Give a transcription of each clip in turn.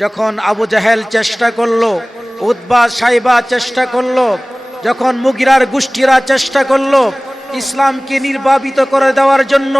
যখন আবু জাহেল চেষ্টা করল উদ্বা সাইবা চেষ্টা করল, যখন মুগিরার গোষ্ঠীরা চেষ্টা করল ইসলামকে নির্বাপিত করে দেওয়ার জন্য,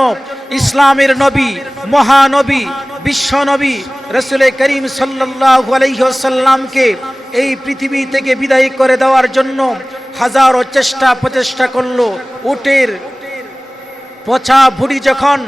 ইসলামের নবী, মহানবী, বিশ্ব নবী রসুল করিম সাল্লাল্লাহু আলাইহি ওয়াসাল্লামকে এই পৃথিবী থেকে বিদায় করে দেওয়ার জন্য হাজারো চেষ্টা প্রচেষ্টা করল, উটের পচা ভুড়ি যখন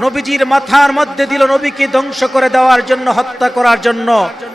নবীজির মাথার মধ্যে দিল নবীকে ধ্বংস করে দেওয়ার জন্য, হত্যা করার জন্য,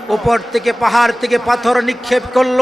উপর থেকে পাহাড় থেকে পাথর নিক্ষেপ করল,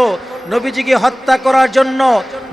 নবীজিকে হত্যা করার জন্য,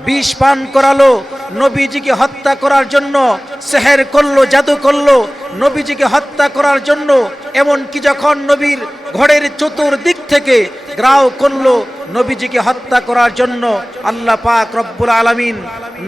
বিষ পান করালো, নবীজিকে হত্যা করার জন্য, সেহের করল, জাদু করল, নবীজিকে হত্যা করার জন্য, এমনকি যখন নবীর ঘরের চতুর্দিক থেকে গ্রাও করল, নবীজিকে হত্যা করার জন্য আল্লাহ পাক রব্বুল আলামিন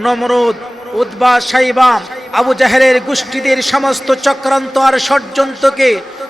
নমরুদ উদ্বা সাইবা আবু জাহেলের গোষ্ঠীদের সমস্ত চক্রান্ত আর ষড়যন্ত্রকে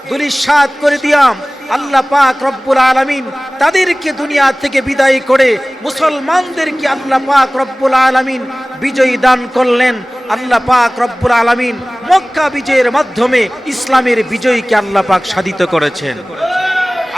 দুলিশাত করে দিয়াম। আল্লাহ পাক রব্বুল আলামিন তাদেরকে দুনিয়া থেকে বিদায় করে মুসলমানদেরকে আল্লাহ পাক রব্বুল আলামিন বিজয়ী দান করলেন। আল্লাহ পাক রব্বুল আলামিন মক্কা বিজয়ের মাধ্যমে ইসলামের বিজয়ীকে আল্লাহ পাক সাধিত করেছেন।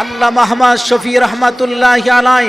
আল্লাহ মাহমদ শফি রহমাতুল্লাহ আলাই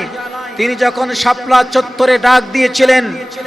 তিনি যখন শাপলা চত্বরে ডাক দিয়েছিলেন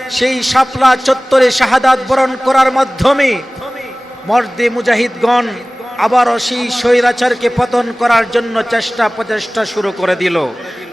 সেই শাপলা চত্বরে শাহাদাত বরণ করার মাধ্যমে মর্দে মুজাহিদগণ আবারও সেই স্বৈরাচারকে পতন করার জন্য চেষ্টা প্রচেষ্টা শুরু করে দিল।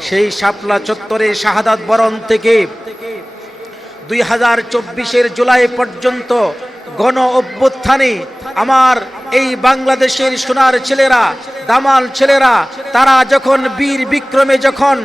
সেই শাপলা চত্বরে শাহাদাত বরণ থেকে দুই হাজার চব্বিশের জুলাই পর্যন্ত গণ অভ্যুত্থানে আমার এই বাংলাদেশের সোনার ছেলেরা, দামাল ছেলেরা, তারা যখন বীর বিক্রমে যখন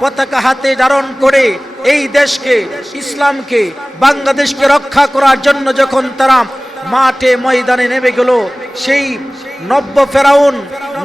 পতাকা হাতে ধারণ করে এই দেশকে, ইসলামকে, বাংলাদেশকে রক্ষা করার জন্য যখন তারা মাঠে ময়দানে নেমে গেল, সেই নব্য ফেরাউন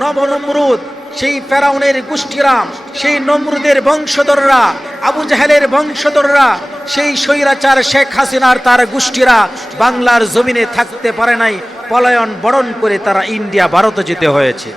নবনমরুদ সেই ফেরাউনের গোষ্ঠীরা, সেই নমরুদের বংশধররা, আবু জাহেলের বংশধররা, সেই স্বৈরাচার শেখ হাসিনার তার গোষ্ঠীরা বাংলার জমিনে থাকতে পারে নাই, পলায়ন বরণ করে তারা ইন্ডিয়া, ভারতে যেতে হয়েছে।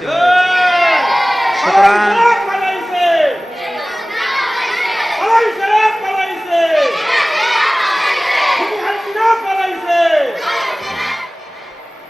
সুতরাং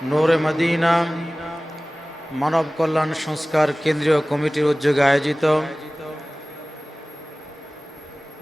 নূরে মদিনা মানব কল্যাণ সংস্কার কেন্দ্রীয় কমিটির উদ্যোগে আয়োজিত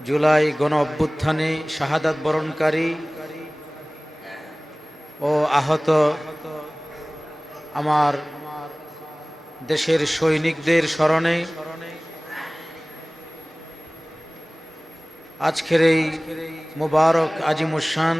জুলাই গণ অভ্যুত্থানে শাহাদাত বরণকারী ও আহত আমার দেশের সৈনিকদের স্মরণে আজকের এই মুবারক আজিমুসান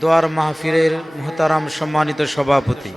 দোয়ার মাহফিরের মোহতারাম সম্মানিত সভাপতি।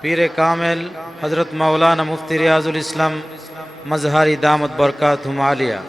পীরে কামেল হজরত মাওলানা মুফতি রিয়াজুল ইসলাম মজহারি দামত বরকাত আলিয়া।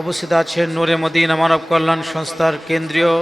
অবস্থিত আছেন নূরে মদিনা মানব কল্যাণ সংস্থার কেন্দ্রীয়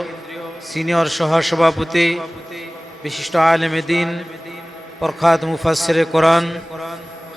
সিনিয়র সহসভাপতি, বিশিষ্ট আলেম দিন প্রখাত মুফাসির কোরআন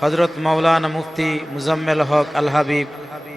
হজরত মাওলানা মুফতি মুজাম্মেল হক আল হাবিব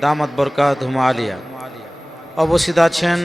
দামত বরকাত আলিয়া। অবস্থিত আছেন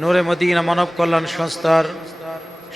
নূরে মদিনা মানব কল্যাণ সংস্থার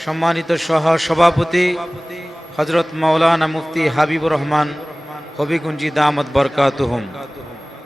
সম্মানিত সহ সভাপতি হজরত মাওলানা মুফতি হাবিবুর রহমান হবিগুঞ্জি দামদ বরকাতুহুম।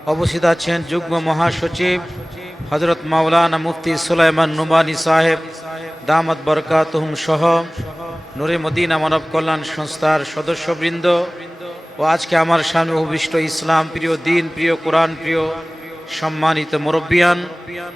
অবস্থিত আছেন যুগ্ম মহাসচিব হজরত মাওলানা মুফতি সুলাইমান নুমানি সাহেব দামদ বরকাতুহুম সহ নূরে মদিনা মানব কল্যাণ সংস্থার সদস্যবৃন্দ ও আজকে আমার সামনে অভিষ্ট ইসলাম প্রিয়, দিন প্রিয়, কোরআন প্রিয় সম্মানিত মুরব্বিয়ান,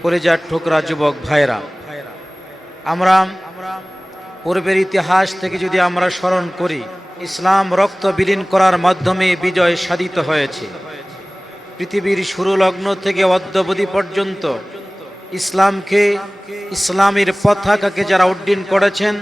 কলেজার ঠোকরা যুবক ভাইরা আমরা পূর্বের ইতিহাস থেকে যদি আমরা স্মরণ করি, ইসলাম রক্ত বিলীন করার মাধ্যমে বিজয় সাধিত হয়েছে। পৃথিবীর শুরু লগ্ন থেকে অদ্যবধি পর্যন্ত ইসলামকে, ইসলামের পতাকাকে যারা উড্ডীন করেছেন,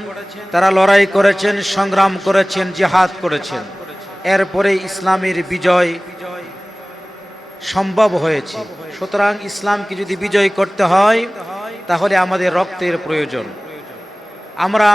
তারা লড়াই করেছেন, সংগ্রাম করেছেন, জিহাদ করেছেন। এরপরে ইসলামের বিজয় সম্ভব হয়েছে। সুতরাং ইসলামকে যদি বিজয় করতে হয়, তাহলে আমাদের রক্তের প্রয়োজন। আমরা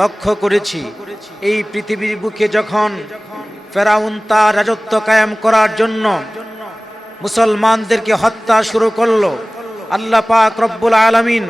লক্ষ্য করেছি, এই পৃথিবীর বুকে যখন ফেরাউন তার রাজত্ব কায়েম করার জন্য মুসলমানদেরকে হত্যা শুরু করল, আল্লাহ পাক রব্বুল আলামিন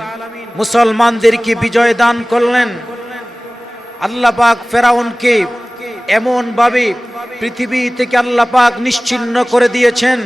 মুসলমানদেরকে বিজয় দান করলেন। আল্লাহ পাক ফেরাউনকে এমন ভাবে পৃথিবী থেকে আল্লাহ পাক নিশ্চিহ্ন করে দিয়েছেন।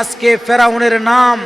আজকে ফেরাউনের নাম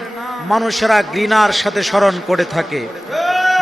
মানুষেরা ঘৃণার সাথে স্মরণ করে থাকে।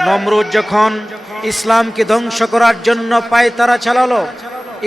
নমরুদ যখন ইসলামকে ধ্বংস করার জন্য পায়তারা চালালো,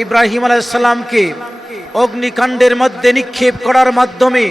ইব্রাহিম আলাইসাল্লামকে অগ্নিকাণ্ডের মধ্যে নিক্ষেপ করার মাধ্যমে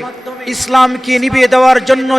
ইসলামকে নিভিয়ে দেওয়ার জন্য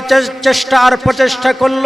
চেষ্টা আর প্রচেষ্টা করল।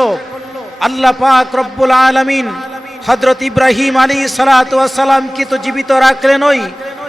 আল্লাহ পাক রব্বুল আলামিন হযরত ইব্রাহিম আলী সালাতামকে তো জীবিত রাখলেনই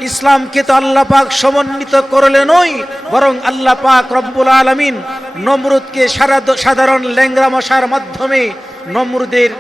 ইসলামকে তো আল্লাহ পাক সমন্বিত করলেনই বরং আল্লাহ পাক রব্বুল আলামিন নমরুদকে সারা- সাধারণ ল্যাংরা মশার মাধ্যমে নমরুদের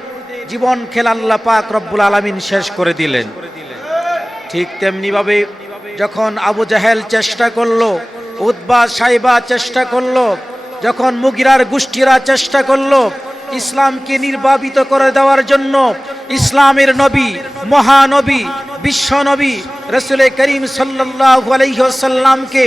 জীবন খেলা আল্লাহ পাক রব্বুল আলামিন শেষ করে দিলেন। ঠিক তেমনিভাবে যখন আবু জাহেল চেষ্টা করল উদ্বা সাইবা চেষ্টা করল, যখন মুগিরার গোষ্ঠীরা চেষ্টা করল ইসলামকে নির্বাপিত করে দেওয়ার জন্য, ইসলামের নবী, মহানবী বিশ্ব নবী রসুলের করিম সাল্লাল্লাহু আলাইহি ওয়াসাল্লামকে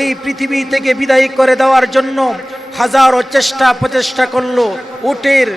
এই পৃথিবী থেকে বিদায় করে দেওয়ার জন্য হাজারো চেষ্টা প্রচেষ্টা করল। উটের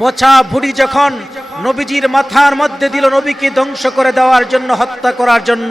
পচা বুড়ি যখন নবীজির মাথার মধ্যে দিল, নবীকে ধ্বংস করে দেওয়ার জন্য, হত্যা করার জন্য,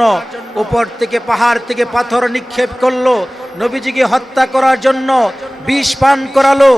উপর থেকে পাহাড় থেকে পাথর নিক্ষেপ করল, নবীজিকে হত্যা করার জন্য বিষ পান করালো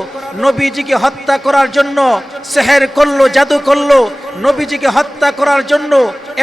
নবীজিকে হত্যা করার জন্য সেহের করল, জাদু করল। নবীজিকে হত্যা করার জন্য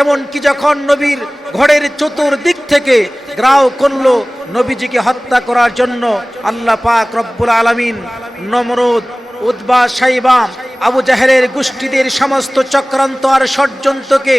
এমনকি যখন নবীর ঘরের চতুর্দিক থেকে গ্রাও করল, নবীজিকে হত্যা করার জন্য আল্লাহ পাক রব্বুল আলামিন নমরুদ উদ্বা সাইবা, আবু জাহেলের গোষ্ঠীদের সমস্ত চক্রান্ত আর ষড়যন্ত্রকে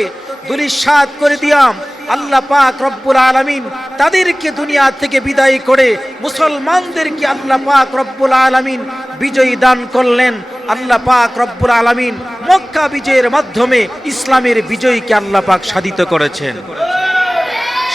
দুলিশাত করে দিয়াম আল্লাহ পাক রব্বুল আলামিন তাদেরকে দুনিয়া থেকে বিদায় করে মুসলমানদেরকে আল্লাহ পাক রব্বুল আলামিন বিজয়ী দান করলেন আল্লাহ পাক রব্বুল আলামিন। মক্কা বিজয়ের মাধ্যমে ইসলামের বিজয়ীকে আল্লাহ পাক সাধিত করেছেন।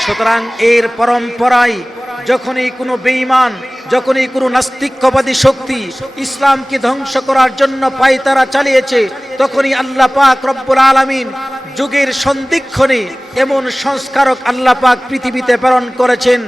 সুতরাং এর পরম্পরায় যখনই কোনো বেঈমান, যখনই কোনো নাস্তিক্যবাদী শক্তি ইসলামকে ধ্বংস করার জন্য পায়তারা চালিয়েছে, তখনই আল্লাহ পাক রব্বুল আলামিন যুগের সন্দিক্ষণে এমন সংস্কারক আল্লাহ পাক পৃথিবীতে প্রেরণ করেছেন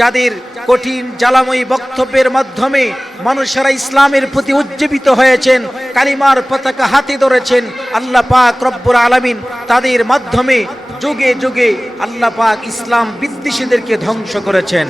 যাদের কঠিন জ্বালাময়ী বক্তব্যের মাধ্যমে মানুষেরা ইসলামের প্রতি উজ্জীবিত হয়েছেন, কালিমার পতাকা হাতে ধরেছেন, আল্লাহ পাক রব্বুল আলামিন তাদের মাধ্যমে যুগে যুগে আল্লাহ পাক ইসলাম বিদ্বেষীদেরকে ধ্বংস করেছেন।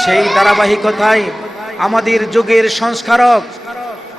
সেই ধারাবাহিকতায় আমাদের যুগের সংস্কারক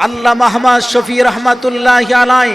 আল্লাহ মাহমাদ শফি রহমাতুল্লাহ আলাই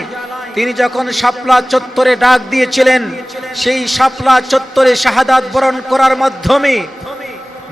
তিনি যখন শাপলা চত্বরে ডাক দিয়েছিলেন, সেই শাপলা চত্বরে শাহাদাত বরণ করার মাধ্যমে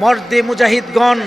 মর্দে মুজাহিদগণ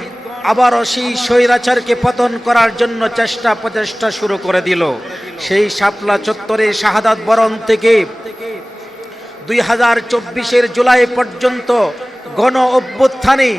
আবারও সেই স্বৈরাচারকে পতন করার জন্য চেষ্টা প্রচেষ্টা শুরু করে দিল। সেই শাপলা চত্বরে শাহাদাত বরণ থেকে দুই হাজার চব্বিশের জুলাই পর্যন্ত গণ অভ্যুত্থানে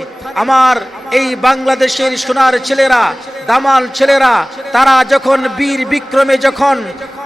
আমার এই বাংলাদেশের সোনার ছেলেরা, দামাল ছেলেরা, তারা যখন বীর বিক্রমে যখন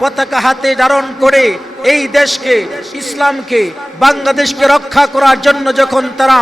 পতাকা হাতে ধারণ করে এই দেশকে, ইসলামকে, বাংলাদেশকে রক্ষা করার জন্য যখন তারা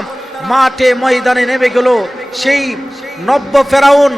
মাঠে ময়দানে নেমে গেল। সেই নব্য ফেরাউন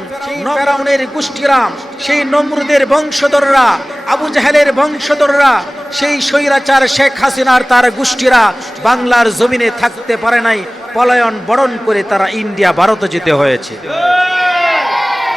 ফেরাউনের গোষ্ঠীরা, সেই নমরুদের বংশধররা, আবু জাহেলের বংশধররা, সেই স্বৈরাচার শেখ হাসিনার তার গোষ্ঠীরা বাংলার জমিনে থাকতে পারে নাই, পলায়ন বরণ করে তারা ইন্ডিয়া, ভারত যেতে হয়েছে।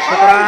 সুতরাং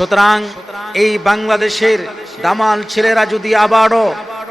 সুতরাং এই বাংলাদেশের দামাল ছেলেরা যদি আবারও,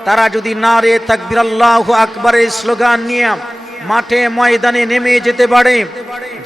তারা যদি না রে তাকবির আল্লাহ আকবরের স্লোগান নিয়ে মাঠে ময়দানে নেমে যেতে পারে,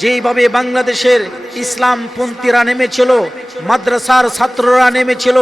যেইভাবে বাংলাদেশের ইসলামপন্থীরা নেমেছিল, মাদ্রাসার ছাত্ররা নেমেছিল,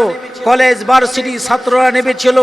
কলেজ ভার্সিটি ছাত্ররা নেমেছিল,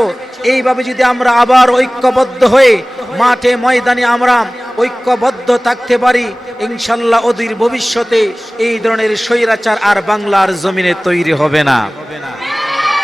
এইভাবে যদি আমরা আবার ঐক্যবদ্ধ হয়ে মাঠে ময়দানে আমরা ঐক্যবদ্ধ থাকতে পারি, ইনশাল্লাহ অদূর ভবিষ্যতে এই ধরনের স্বৈরাচার আর বাংলার জমিনে তৈরি হবে না।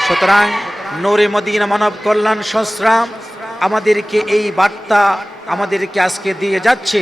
সুতরাং নোরে মদিনা মানব কল্যাণ সংস্থা আমাদেরকে এই বার্তা আমাদেরকে আজকে দিয়ে যাচ্ছে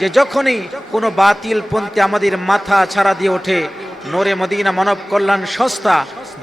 যে যখনই কোনো বাতিল পন্থী আমাদের মাথা ছাড়া দিয়ে ওঠে, নোরে মদিনা মানব কল্যাণ সংস্থা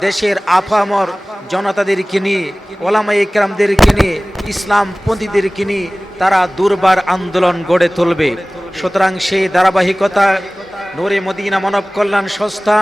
দেশের আফামর জনতাদেরকে নিয়ে ওলামা ইকরামদেরকে নিয়ে, ইসলাম পন্থীদেরকে নিয়ে তারা দুর্বার আন্দোলন গড়ে তুলবে। সুতরাং সেই ধারাবাহিকতা, নোরে মদিনা মানব কল্যাণ সংস্থা,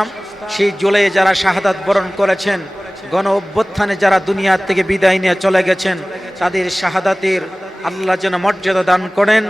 সেই জুলাই যারা শাহাদাত বরণ করেছেন, গণ অভ্যুত্থানে যারা দুনিয়া থেকে বিদায় নিয়ে চলে গেছেন, তাদের শাহাদাতের আল্লাহ যেন মর্যাদা দান করেন,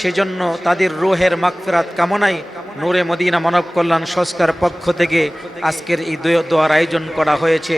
সেজন্য তাদের রোহের মাগফিরাত কামনায় নূরে মদিনা মানব কল্যাণ সংস্কার পক্ষ থেকে আজকের এই দোয়ার আয়োজন করা হয়েছে।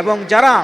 এবং যারা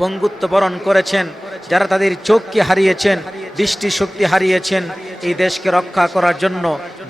পঙ্গুত্ব বরণ করেছেন, যারা তাদের চোখকে হারিয়েছেন দৃষ্টিশক্তি হারিয়েছেন এই দেশকে রক্ষা করার জন্য।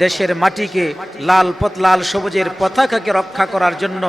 দেশের মাটিকে লাল পথ, লাল সবুজের পতাকাকে রক্ষা করার জন্য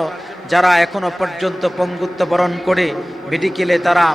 যারা এখনও পর্যন্ত পঙ্গুত্ব বরণ করে মেডিকেলে তারা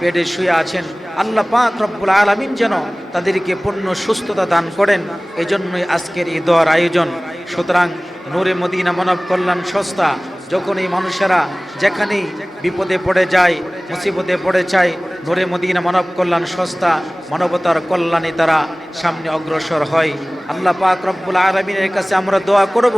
বেডে শুয়ে আছেন। আল্লাহ পাক রব্বুল আলমিন যেন তাদেরকে পূর্ণ সুস্থতা দান করেন, এজন্যই আজকের এই দোয়ার আয়োজন। সুতরাং নূরে মদিনা মানব কল্যাণ সংস্থা যখন এই মানুষেরা যেখানেই বিপদে পড়ে যায়, মুসিবতে পড়ে যায়, নূরে মদিনা মানব কল্যাণ সংস্থা, মানবতার কল্যাণে তারা সামনে অগ্রসর হয়। আল্লাহ পাক রব্বুল আলমিনের কাছে আমরা দোয়া করব,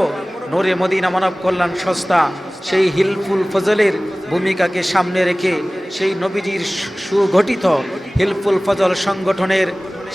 নূরে মদিনা মানব কল্যাণ সংস্থা সেই হিলফুল ফজলের ভূমিকাকে সামনে রেখে সেই নবীজির সুগঠিত হিলফুল ফজল সংগঠনের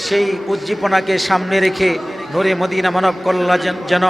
সেই উজ্জীবনাকে সামনে রেখে নূরে মদিনা মানব কল্যাণ যেন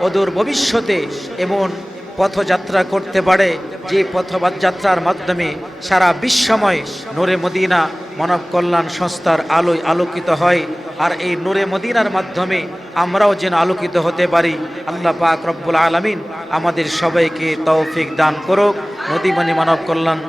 অদূর ভবিষ্যতে এমন পথযাত্রা করতে পারে, যে পথযাত্রার মাধ্যমে সারা বিশ্বময় নোরে মদিনা মানব কল্যাণ সংস্থার আলোয় আলোকিত হয়। আর এই নূরে মদিনার মাধ্যমে আমরাও যেন আলোকিত হতে পারি। আল্লাহ পাক রব্বুল আলমিন আমাদের সবাইকে তৌফিক দান করুক নদীমণি মানব কল্যাণ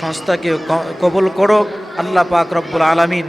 সংস্থাকে কবুল করুক। আল্লাহ পাক রব্বুল আলমিন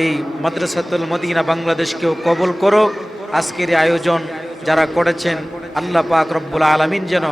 এই মাদ্রাসাতুল মদিনা বাংলাদেশকেও কবুল করুক। আজকের আয়োজন যারা করেছেন আল্লাহ পাক রব্বুল আলমিন যেন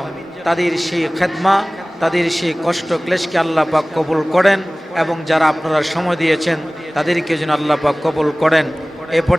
তাদের সেই খেদমা, তাদের সেই কষ্ট ক্লেশকে আল্লাহ পাক কবুল করেন এবং যারা আপনারা সময় দিয়েছেন তাদেরকে যেন আল্লাহ পাক কবুল করেন। এরপর